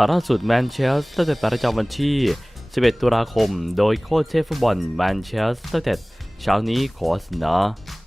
ข่าวล่าสุดแมนเชสเตอร์เต็ดประจำวันที่ 11 ตุลาคม โดยโค้ชเทฟุตบอลแมนเชสเตอร์เต็ดเช้านี้ขอเสนอ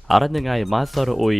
อารัตยังไงมาซารุอุย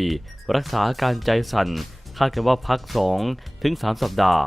รักษาอาการใจสั่น คาดกันว่าพัก 2 ถึง 3 สัปดาห์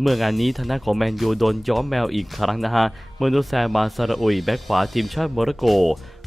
เมื่องานนี้ทางด้านของแมนยูโดนย้อมแมวอีกครั้งนะฮะเมื่อนูแซมาซารอุยแบ็กขวาทีมชาติโมร็อกโก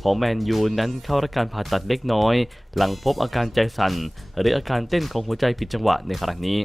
ของแมนยูนั้นเข้ารับการผ่าตัดเล็กน้อย หลังพบอาการใจสั่น หรืออาการเต้นของหัวใจผิดจังหวะในครั้งนี้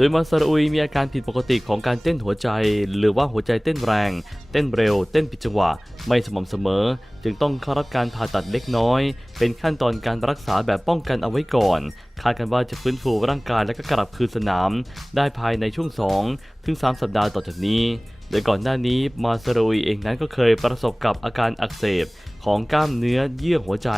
โดยมาซาราอุยมีอาการผิดปกติของการเต้นหัวใจ หรือว่าหัวใจเต้นแรง เต้นเร็ว เต้นผิดจังหวะ ไม่สม่ำเสมอ จึงต้องเข้ารับการผ่าตัดเล็กน้อย เป็นขั้นตอนการรักษาแบบป้องกันเอาไว้ก่อน คาดกันว่าจะฟื้นฟูร่างกายและก็กลับคืนสนาม ได้ภายในช่วง 2 ถึง 3 สัปดาห์ต่อจากนี้ โดยก่อนหน้านี้มาซารุยเองนั้นก็เคยประสบกับอาการอักเสบของกล้ามเนื้อเยื่อหัวใจ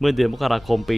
เมื่อเดือนมกราคมปี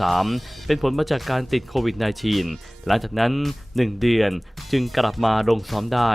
2023 เป็นผลมาจากการติดโควิด -19 หลังจากนั้น 1 เดือนจึงกลับมาลงซ้อมได้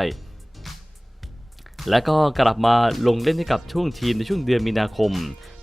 และก็กลับมาลงเล่นให้กับช่วงทีมในช่วงเดือนมีนาคม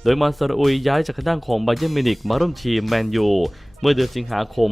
โดยมาซารุยย้ายจากด้านของบาเยร์นมิวนิกมาร่วมทีมแมนยูเมื่อเดือนสิงหาคม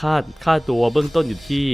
คาดค่าตัวเบื้องต้นอยู่ที่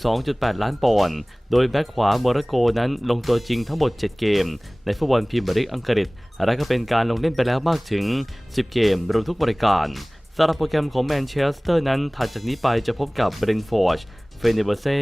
12.8 ล้านปอนด์ โดยแบ็คขวาโมร็อกโกนั้นลงตัวจริงทั้งหมด 7 เกม ในฟุตบอลพรีเมียร์ลีกอังกฤษ และก็เป็นการลงเล่นไปแล้วมากถึง 10 เกมรวมทุกบริการสำหรับโปรแกรมของแมนเชสเตอร์นั้นถัดจากนี้ไปจะพบกับเบรนฟอร์ดเฟเนเบอร์เซ่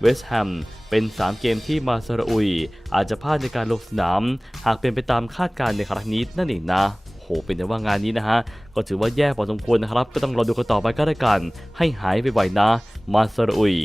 เวสต์แฮมเป็น 3 เกมที่มาซาราอุย อาจจะพลาดในการลงสนาม หากเป็นไปตามคาดการณ์ในครั้งนี้นั่นเองนะ หเป็นแต่ว่างานนี้นะฮะ ก็ถือว่าแย่พอสมควรนะครับ ก็ต้องรอดูกันต่อไปก็ได้กัน ให้หายไปไวนะ มาซาราอุย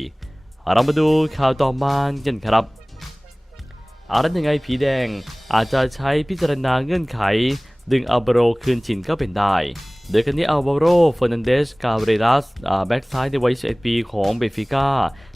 เรามาดูข่าวต่อมากันครับอารันยังไงผีแดงอาจจะใช้พิจารณาเงื่อนไข ดึงอัลเบโรคืนชินก็เป็นได้ โดยกันนี้อัลวาโรเฟอร์นันเดสกาเรรัสแบ็กซ้ายในวัย21ปีของเบฟิก้า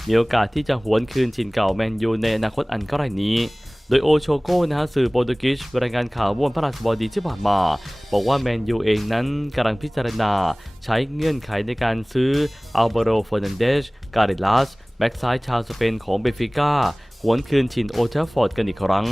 มีโอกาสที่จะหวนคืนชินเก่าแมนยูในอนาคตอันใกล้นี้ โดยโอโชโกนะฮะสื่อโปรตุเกสรายงานข่าววันพระราชบดีที่ผ่านมา บอกว่าแมนยูเองนั้นกำลังพิจารณา ใช้เงื่อนไขในการซื้ออัลเบโรเฟอร์นันเดช กาเรลัสแบ็กซ้ายชาวสเปนของเบฟิก้า หวนคืนชินโอเทฟฟอร์ดกันอีกครั้ง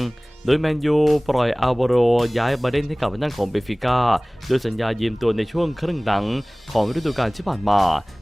โดยแมนยูปล่อยอัลวโรย้ายมาเล่นให้กับทางของเบฟิก้าโดยสัญญายืมตัวในช่วงครึ่งหลังของฤดูกาลที่ผ่านมา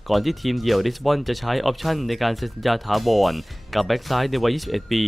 ก่อนที่ทีมเดี่ยวลิสบอนจะใช้ออปชั่นในการเซ็นสัญญาถาวรกับแบ็กซ้ายในวัย 21 ปี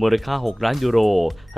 มูลค่า 6 ล้านยูโร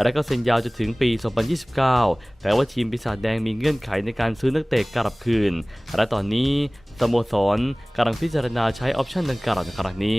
และก็เซ็นยาวจนถึงปี 2029 แต่ว่าทีมปีศาจแดงมีเงื่อนไขในการซื้อนักเตะกลับคืน และตอนนี้สโมสรกำลังพิจารณาใช้ออปชั่นดังกล่าวในครั้งนี้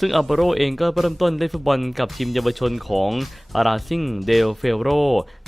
ซึ่งอัลเบโรเองก็เริ่มต้นเล่นฟุตบอลกับทีมเยาวชนของอาราซิงเดลเฟโร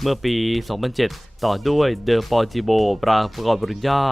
เมื่อปี 2007 ต่อด้วยเดอปอร์ติโบบราฟกอร์บริญญา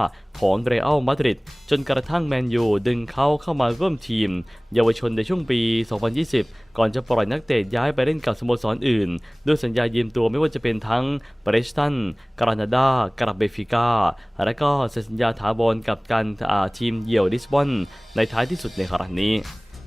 ของเรอัลมาดริดจนกระทั่งแมนยูดึงเขาเข้ามาร่วมทีม เยาวชนในช่วงปี 2020 ก่อนจะปล่อยนักเตะย้ายไปเล่นกับสโมสรอื่น ด้วยสัญญายืมตัวไม่ว่าจะเป็นทั้งเบรสตันกรานาดากราเบฟิก้าและก็เซ็นสัญญาถาวรกับการอาทีมเยี่ยวลิสบอนในท้ายที่สุดในครั้งนี้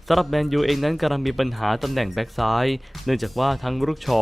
สำหรับแมนยูเองนั้นกำลังมีปัญหาตำแหน่งแบ็กซ้าย เนื่องจากว่าทั้งรุกชอ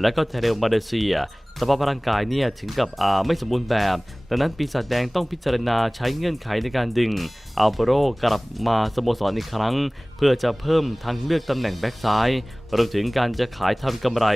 และก็เทเรลมาเลเซียสภาพร่างกายเนี่ยถึงกับอ่าไม่สมบูรณ์แบบ ดังนั้นปีศาจแดงต้องพิจารณาใช้เงื่อนไขในการดึงอัลเบโรกลับมาสโมสรอีกครั้ง เพื่อจะเพิ่มทางเลือกตำแหน่งแบ็กซ้ายรวมถึงการจะขายทำกำไร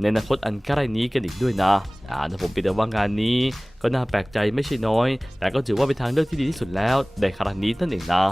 ในอนาคตอันใกล้นี้กันอีกด้วยนะอ่าแต่ผมปิดแต่ว่างานนี้ ก็น่าแปลกใจไม่ใช่น้อย แต่ก็ถือว่าเป็นทางเลือกที่ดีที่สุดแล้วในครั้งนี้นั่นเองนะ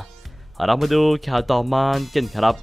เรามาดูข่าวต่อมากันครับ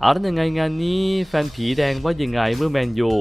เอาแล้วยังไงงานนี้แฟนผีแดงว่ายังไงเมื่อแมนยู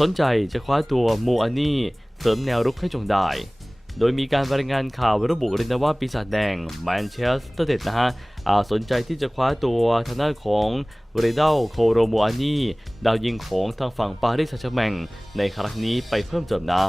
สนใจจะคว้าตัวมูอานี่เสริมแนวรุกให้จงได้ โดยมีการรายงานข่าวระบุเลยนว่าปีศาจแดงแมนเชสเตอร์เด็ดนะฮะอาสนใจที่จะคว้าตัวทางด้านของเรเดลโคโรมูอานี่ดาวยิงของทางฝั่งปารีสแซงต์แมงในครั้งนี้ไปเพิ่มเติมนะ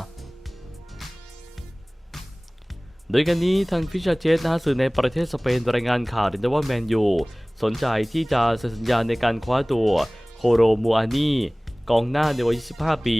โดยกันนี้ทางฟิชเชอร์เจสนะฮะสื่อในประเทศสเปนรายงานข่าวนะว่าแมนยูสนใจที่จะเซ็นสัญญาในการคว้าตัวโคโรมูอานีกองหน้าในวัย 25 ปี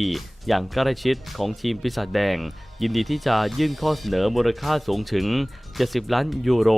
อย่างใกล้ชิดของทีมปีศาจแดง ยินดีที่จะยื่นข้อเสนอมูลค่าสูงถึง 70 ล้านยูโร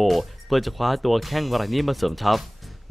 เพื่อจะคว้าตัวแข้งรายนี้มาเสริมทัพ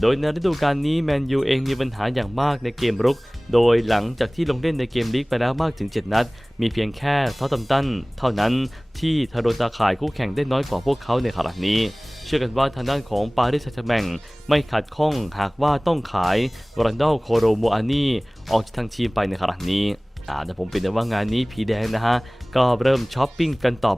โดยในฤดูกาลนี้แมนยูเองมีปัญหาอย่างมากในเกมรุก โดยหลังจากที่ลงเล่นในเกมลีกไปแล้วมากถึง 7 นัด มีเพียงแค่เซาท์ตัมตันเท่านั้นที่ทะโดนตาข่ายคู่แข่งได้น้อยกว่าพวกเขาในขณะนี้ เชื่อกันว่าทางด้านของปารีสแซงต์แชร์แมงไม่ขัดข้องหากว่าต้องขายวรันดอลโคโรโมอานีออกจากทางทีมไปในขณะนี้ อ่าแต่ผมเป็นแต่ว่างานนี้ผีแดงนะฮะ ก็เริ่มช้อปปิ้งกันต่อ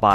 ไป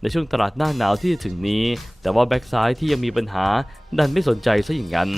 ในช่วงตลาดหน้าหนาวที่จะถึงนี้ แต่ว่าแบ็กซ้ายที่ยังมีปัญหา ดันไม่สนใจซะอย่างนั้น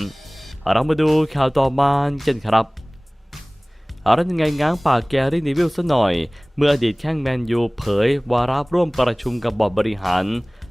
เรามาดูข่าวต่อมากันครับอาละยังไงง้างปากแกรี่นิวิลซะหน่อย เมื่ออดีตแข้งแมนยูเผยวาระร่วมประชุมกับบอร์ดบริหาร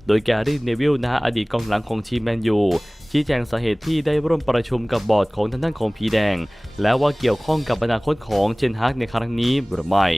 โดยแกรี่เนวิลนะอดีตกองหลังของทีมแมนยู ชี้แจงสาเหตุที่ได้ร่วมประชุมกับบอร์ดของทางด้านของผีแดง และว่าเกี่ยวข้องกับอนาคตของเจนฮากในครั้งนี้หรือไม่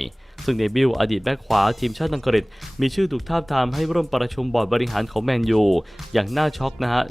ซึ่งเนบิลอดีตแบ็คขวาทีมชาติอังกฤษ มีชื่อถูกทาบทามให้ร่วมประชุมบอร์ดบริหารของแมนยู อย่างน่าช็อกนะฮะ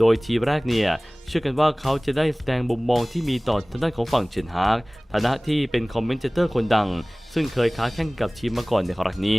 โดยทีมแรกเนี่ยเชื่อกันว่าเขาจะได้แสดงมุมมองที่มีต่อทางด้านของฝั่งเจนฮากฐานะที่เป็นคอมเมนเตอร์คนดัง ซึ่งเคยค้าแข่งกับทีมมาก่อนในครั้งนี้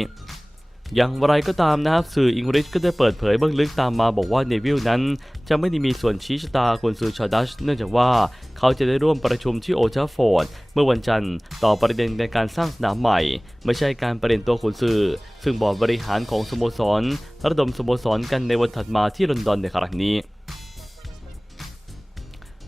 อย่างไรก็ตามนะครับสื่ออังกฤษก็ได้เปิดเผยเบื้องลึกตามมาบอกว่าเนวิลนั้น จะไม่ได้มีส่วนชี้ชะตากุนซือชาดัชเนื่องจากว่าเขาจะได้ร่วมประชุมที่โอชาฟอร์ด เมื่อวันจันทร์ต่อประเด็นในการสร้างสนามใหม่ ไม่ใช่การประเด็นตัวขุนซือซึ่งบอร์ดบริหารของสโมสร ระดมสโมสรกันในวันถัดมาที่ลอนดอนในครั้งนี้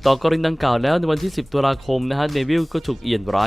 ต่อกรณีดังกล่าวแล้วในวันที่ 10 ตุลาคมนะฮะเนวิลก็ถูกเอียนไร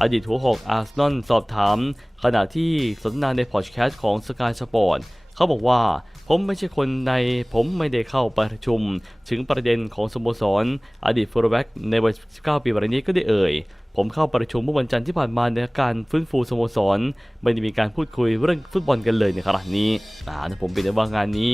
อดีตหัวหอกอาร์เซนอลสอบถาม ขณะที่สนทนาในพอดแคสต์ของสกายสปอร์ตเขาบอกว่าผมไม่ใช่คนในผมไม่ได้เข้าประชุม ถึงประเด็นของสโมสรอดีตฟูลแบ็กในวัย 19 ปีวันนี้ก็ได้เอ่ย ผมเข้าประชุมเมื่อวันจันทร์ที่ผ่านมาในการฟื้นฟูสโมสรไม่ได้มีการพูดคุยเรื่องฟุตบอลกันเลยในขณะนี้อ่าแต่ผมเป็นว่างานนี้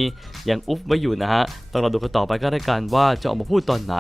ยังอุบไว้อยู่นะฮะต้องรอดูกันต่อไปก็ได้กันว่าจะออกมาพูดตอนไหน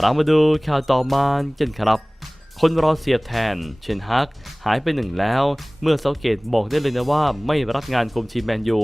เรามาดูข่าวต่อมากันครับ คนรอเสียบแทน เชนฮัก หายไปหนึ่งแล้ว เมื่อเซาเกตบอกได้เลยนะว่าไม่รับงานคุมทีมแมนยู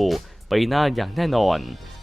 ไปหน้าอย่างแน่นอน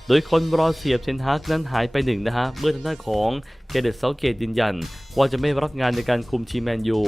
โดยคนรอเสียบเชนฮักนั้นหายไปหนึ่งนะฮะ เมื่อทางด้านของเกเดตเซาเกตยืนยัน ว่าจะไม่รับงานในการคุมทีมแมนยู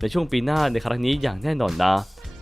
ในช่วงปีหน้าในครั้งนี้อย่างแน่นอนนะ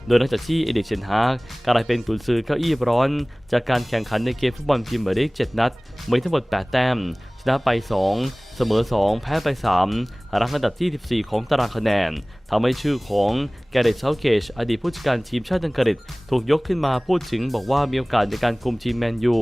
โดยหลังจากที่เอเดกเชนฮากกลายเป็นกุนซือเก้าอี้ร้อน จากการแข่งขันในเกมฟุตบอลพรีเมียร์ลีก7นัดมีทั้งหมด 8 แต้ม ชนะไป 2 เสมอ 2 แพ้ไป 3 รังอันดับที่ 14 ของตารางคะแนนทำให้ชื่อของแกเรตเซาเกชอดีตผู้จัดการทีมชาติอังกฤษถูกยกขึ้นมาพูดถึงบอกว่ามีโอกาสในการคุมทีมแมนยู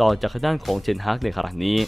ต่อจากทางด้านของเชนฮากในครั้งนี้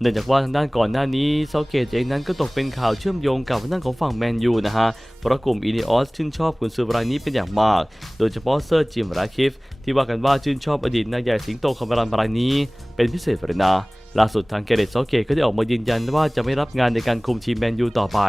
เนื่องจากว่าทางด้านก่อนหน้านี้เซาเกตเองนั้นก็ตกเป็นข่าวเชื่อมโยงกับทางด้านของฝั่งแมนยูนะฮะเพราะกลุ่มอีเนอสชื่นชอบกุนซือรายนี้เป็นอย่างมาก โดยเฉพาะเซอร์จิมราคิฟที่ว่ากันว่าชื่นชอบอดีตนายใหญ่สิงโตคาร์รันรายนี้ เป็นพิเศษเลยนะล่าสุดทางเกเรตเซาเกตก็ได้ออกมายืนยันว่าจะไม่รับงานในการคุมทีมแมนยูต่อไป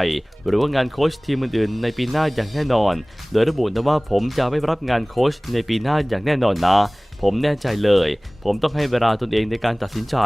หรือว่างานโค้ชทีมอื่นๆในปีหน้าอย่างแน่นอน โดยระบุนะว่าผมจะไม่รับงานโค้ชในปีหน้าอย่างแน่นอนนะ ผมแน่ใจเลย ผมต้องให้เวลาตนเองในการตัดสินใจ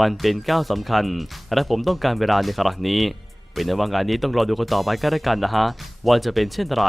มันเป็นก้าวสำคัญ และผมต้องการเวลาในครั้งนี้ เป็นในว่างานนี้ต้องรอดูกันต่อไปก็ได้กันนะฮะ ว่าจะเป็นเช่นไร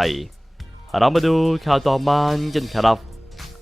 เรามาดูข่าวต่อมากันครับ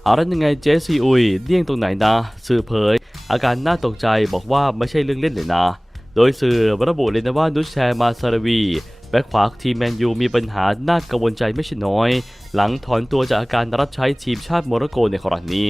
อาแล้วยังไงเจสซีอุยเลี่ยงตรงไหนนะ สื่อเผย อาการน่าตกใจบอกว่าไม่ใช่เรื่องเล่นเลยนะ โดยสื่อระบุเลยนะว่านุชแชร์มาซาราวีแบ็คขวาทีมแมนยูมีปัญหาน่ากังวลใจไม่ใช่น้อย หลังถอนตัวจากอาการรับใช้ทีมชาติโมร็อกโกในครั้งนี้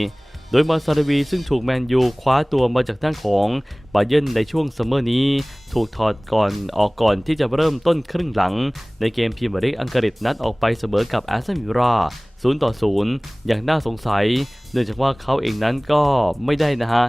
โดยมาซาราวีซึ่งถูกแมนยูคว้าตัวมาจากด้านของบาเยิร์นในช่วงซัมเมอร์นี้ ถูกถอดก่อนออกก่อนที่จะเริ่มต้นครึ่งหลัง ในเกมพรีเมียร์ลีกอังกฤษนัดออกไปเสมอกับแอสตันวิลล่า0ต่อ0อย่างน่าสงสัย เนื่องจากว่าเขาเองนั้นก็ไม่ได้นะฮะ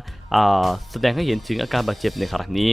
แสดงให้เห็นถึงอาการบาดเจ็บในครั้งนี้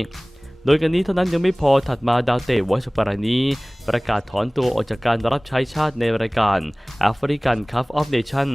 โดยกันนี้เท่านั้นยังไม่พอถัดมาดาวเตะวัชปรานีประกาศถอนตัวออกจากการรับใช้ชาติในรายการแอฟริกันคัพออฟเนชั่น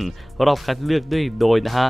รอบคัดเลือกด้วยโดยนะฮะ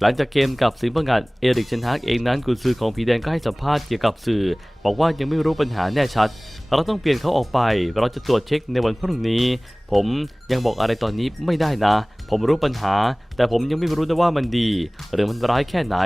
หลังจากเกมกับสิงห์พังงาดเอริกเชนฮากเองนั้นกุนซือของผีแดงก็ให้สัมภาษณ์เกี่ยวกับสื่อ บอกว่ายังไม่รู้ปัญหาแน่ชัด เราต้องเปลี่ยนเขาออกไป เราจะตรวจเช็คในวันพรุ่งนี้ ผมยังบอกอะไรตอนนี้ไม่ได้นะ ผมรู้ปัญหา แต่ผมยังไม่รู้นะว่ามันดี หรือมันร้ายแค่ไหน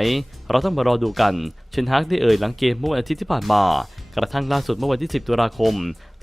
เราต้องมารอดูกันเชนฮากได้เอ่ยหลังเกมเมื่อวันอาทิตย์ที่ผ่านมา กระทั่งล่าสุดเมื่อวันที่ 10 ตุลาคม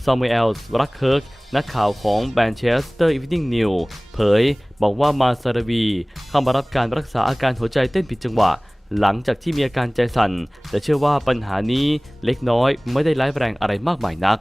ซามูเอลส์รักเคิร์ก นักข่าวของแบนเชสเตอร์อีฟนิ่งนิวเผย บอกว่ามาซาราวีเข้ามารับการรักษาอาการหัวใจเต้นผิดจังหวะ หลังจากที่มีอาการใจสั่น แต่เชื่อว่าปัญหานี้เล็กน้อยไม่ได้ร้ายแรงอะไรมากมายนัก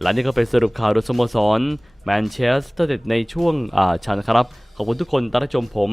และนี่ก็เป็นสรุปข่าวโดยสโมสรแมนเชสเตอร์เด็ดในช่วงอ่าชันครับ ขอบคุณทุกคนที่รับชมผม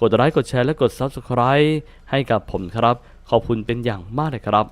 กดไลค์กดแชร์และกด Subscribe ให้กับผมครับ ขอบคุณเป็นอย่างมากเลยครับ